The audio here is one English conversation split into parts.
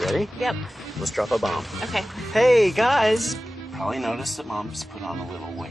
Ready? Yep. Let's drop a bomb. Okay. Hey, guys! Probably noticed that mom's put on a little weight,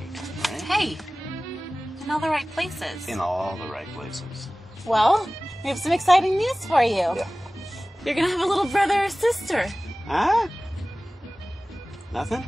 right? Hey, in all the right places. In all the right places. Well, we have some exciting news for you. Yeah. You're gonna have a little brother or sister. Huh? Nothing?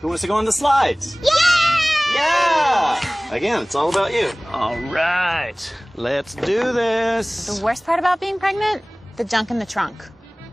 Who wants to go on the slides? Yeah! Yeah! Again, it's all about you. All right, let's do this. The worst part about being pregnant? The junk in the trunk.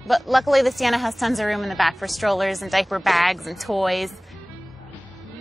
But luckily, the Sienna has tons of room in the back for strollers and diaper bags and toys.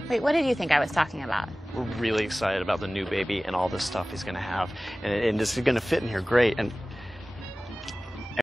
Wait, what did you think I was talking about? We're really excited about the new baby and all the stuff he's gonna have. And, and this is gonna fit in here great. And